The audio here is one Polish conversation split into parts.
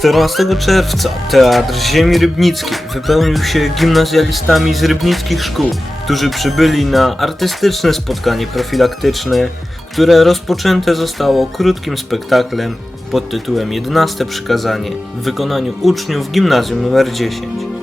14 czerwca Teatr Ziemi Rybnickiej wypełnił się gimnazjalistami z rybnickich szkół, którzy przybyli na artystyczne spotkanie profilaktyczne, które rozpoczęte zostało krótkim spektaklem pod tytułem 11 przykazanie w wykonaniu uczniów gimnazjum nr 10.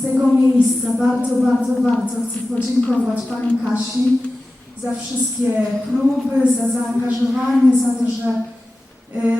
z tego miejsca bardzo, bardzo, bardzo chcę podziękować Pani Kasi za wszystkie próby, za zaangażowanie, za to, że y,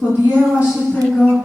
podjęła się tego.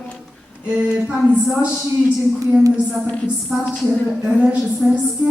Y, Pani Zosi, dziękujemy za takie wsparcie re- reżyserskie.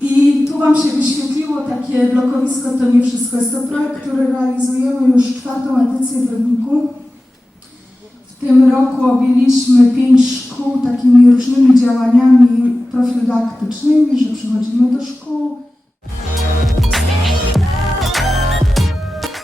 I tu Wam się wyświetliło takie blokowisko To Nie Wszystko. Jest to projekt, który realizujemy już czwartą edycję w Rybniku. W tym roku objęliśmy pięć szkół takimi różnymi działaniami profilaktycznymi, że przychodzimy do szkół,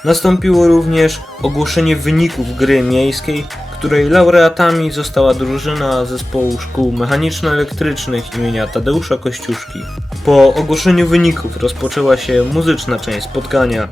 Nastąpiło również ogłoszenie wyników gry miejskiej, której laureatami została drużyna zespołu szkół mechaniczno-elektrycznych imienia Tadeusza Kościuszki. Po ogłoszeniu wyników rozpoczęła się muzyczna część spotkania.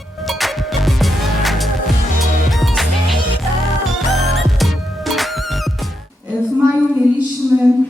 Mieliśmy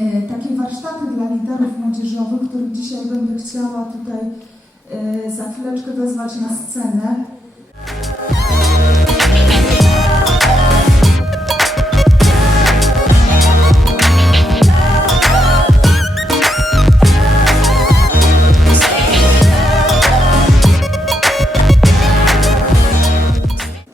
e, takie warsztaty dla liderów młodzieżowych, których dzisiaj będę chciała tutaj e, za chwileczkę wezwać na scenę.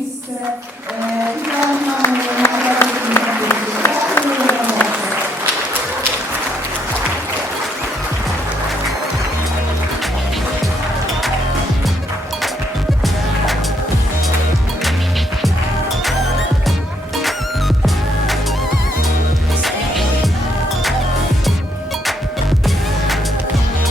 pista. É... é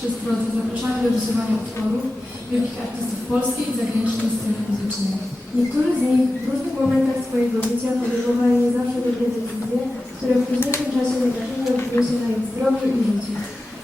Przez drodze zapraszamy do rysowania utworów wielkich artystów polskiej i zagranicznej sceny muzycznej. Niektórzy z nich w różnych momentach swojego życia podejmowali nie zawsze dobre decyzje, które w późniejszym czasie negatywnie odbiły się na ich zdrowiu i życiu.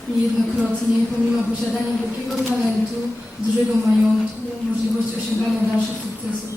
Niejednokrotnie, pomimo posiadania wielkiego talentu, dużego majątku, możliwości osiągania dalszych sukcesów,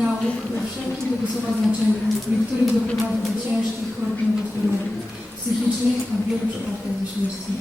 nauk we wszelkim tego słowa znaczeniu, niektórych doprowadza do ciężkich chorób nowotworowych, psychicznych, a w wielu przypadkach do śmierci.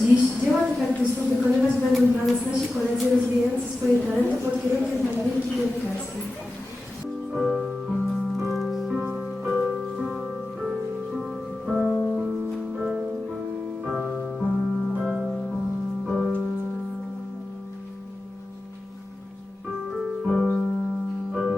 Dziś dzieła tych artystów wykonywać będą dla nas nasi koledzy rozwijający swoje talenty pod kierunkiem pani Wielki Wielkarskiej.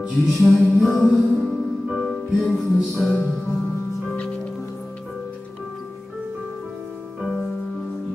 Dzisiaj miałem piękny sen.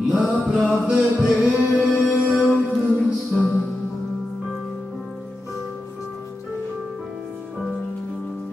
Naprawdę piękny sen.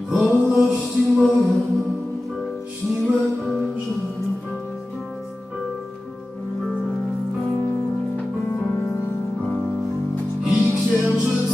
Wolności moja śniłem, że i księżyc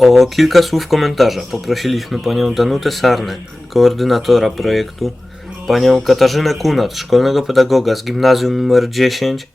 O kilka słów komentarza poprosiliśmy panią Danutę Sarnę, koordynatora projektu, panią Katarzynę Kunat, szkolnego pedagoga z gimnazjum nr 10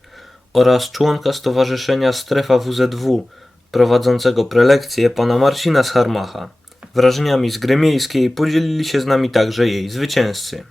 oraz członka Stowarzyszenia Strefa WZW prowadzącego prelekcję pana Marcina Scharmacha. Wrażeniami z gry miejskiej podzielili się z nami także jej zwycięzcy.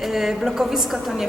E, Blokowisko to nie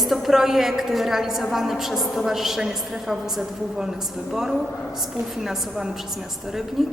Jest to projekt realizowany przez Stowarzyszenie Strefa WZW Wolnych z Wyboru, współfinansowany przez miasto Rybnik.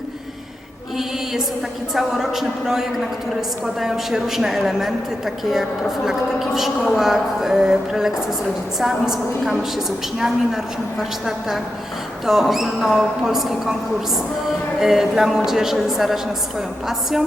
I jest to taki całoroczny projekt, na który składają się różne elementy, takie jak profilaktyki w szkołach, e, prelekcje z rodzicami, spotykamy się z uczniami na różnych warsztatach. To ogólnopolski konkurs e, dla młodzieży Zaraź nas swoją pasją.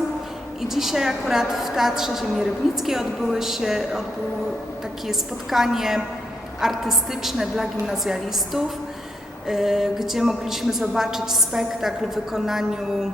I dzisiaj akurat w Teatrze Ziemi Rybnickiej odbyły się, odbyło takie spotkanie artystyczne dla gimnazjalistów, y, gdzie mogliśmy zobaczyć spektakl w wykonaniu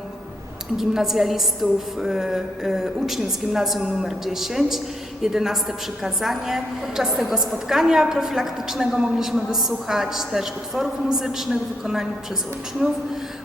gimnazjalistów, y, y, uczniów z gimnazjum numer 10, 11 przykazanie. Podczas tego spotkania profilaktycznego mogliśmy wysłuchać też utworów muzycznych wykonanych przez uczniów,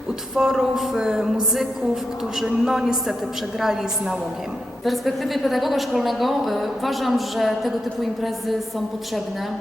utworów y, muzyków, którzy no niestety przegrali z nałogiem. Z perspektywy pedagoga szkolnego y, uważam, że tego typu imprezy są potrzebne.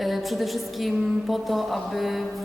y, Przede wszystkim po to, aby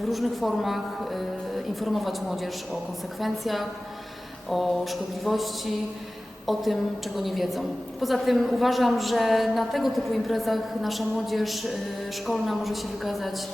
w różnych formach informować młodzież o konsekwencjach, o szkodliwości, o tym, czego nie wiedzą. Poza tym uważam, że na tego typu imprezach nasza młodzież y, szkolna może się wykazać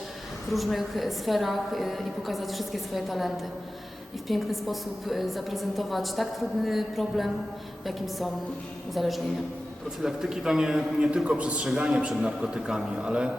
w różnych sferach y, i pokazać wszystkie swoje talenty i w piękny sposób y, zaprezentować tak trudny problem, jakim są uzależnienia. Profilaktyki to nie, nie tylko przestrzeganie przed narkotykami, ale,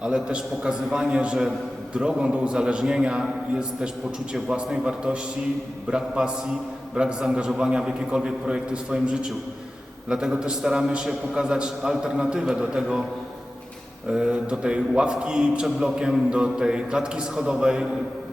ale też pokazywanie, że drogą do uzależnienia jest też poczucie własnej wartości, brak pasji, brak zaangażowania w jakiekolwiek projekty w swoim życiu. Dlatego też staramy się pokazać alternatywę do tego, e, do tej ławki przed blokiem, do tej klatki schodowej,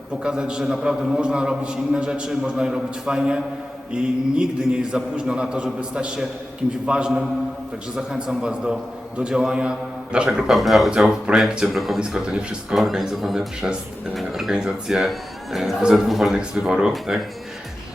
pokazać, że naprawdę można robić inne rzeczy, można je robić fajnie i nigdy nie jest za późno na to, żeby stać się kimś ważnym. Także zachęcam Was do, do działania. Nasza grupa brała udział w projekcie Blokowisko to nie wszystko organizowane przez e, organizację e, WZW Wolnych z Wyboru. Tak?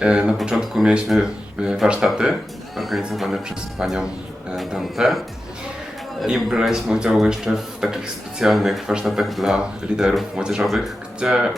E, na początku mieliśmy e, warsztaty organizowane przez panią e, Dante i braliśmy udział jeszcze w takich specjalnych warsztatach dla liderów młodzieżowych, gdzie e,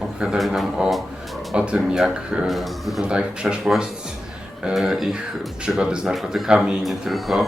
opowiadali nam o, o tym, jak e, wygląda ich przeszłość, e, ich przygody z narkotykami, nie tylko.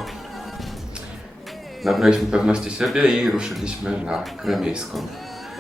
Nabraliśmy pewności siebie i ruszyliśmy na grę miejską.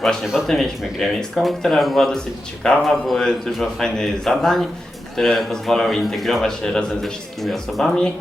Właśnie potem mieliśmy grę miejską, która była dosyć ciekawa, były dużo fajnych zadań, które pozwalały integrować się razem ze wszystkimi osobami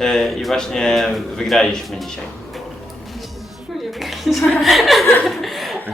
e, i właśnie wygraliśmy dzisiaj.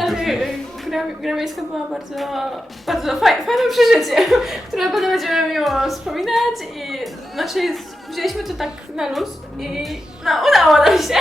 Ale y, gra, gra miejska była bardzo, bardzo faj, fajnym przeżyciem, które potem będziemy miło wspominać i znaczy z- wzięliśmy to tak na luz i no udało nam się.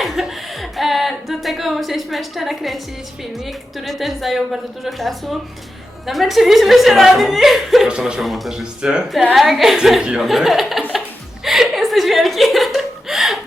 E, do tego musieliśmy jeszcze nakręcić filmik, który też zajął bardzo dużo czasu. Namęczyliśmy się nad nim. Proszę naszemu montażyście. Tak, Dzięki Janek. jesteś wielki.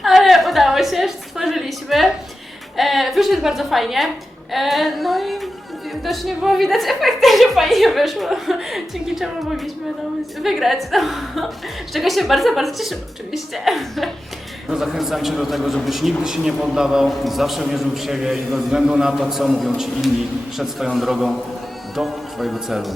Ale udało się, stworzyliśmy. E, wyszedł bardzo fajnie. E, no i widocznie było widać efekty, że fajnie wyszło, dzięki czemu mogliśmy no, wygrać, no. z czego się bardzo, bardzo cieszymy oczywiście. No, zachęcam Cię do tego, żebyś nigdy się nie poddawał, zawsze wierzył w siebie i bez względu na to, co mówią Ci inni, szedł swoją drogą do Twojego celu.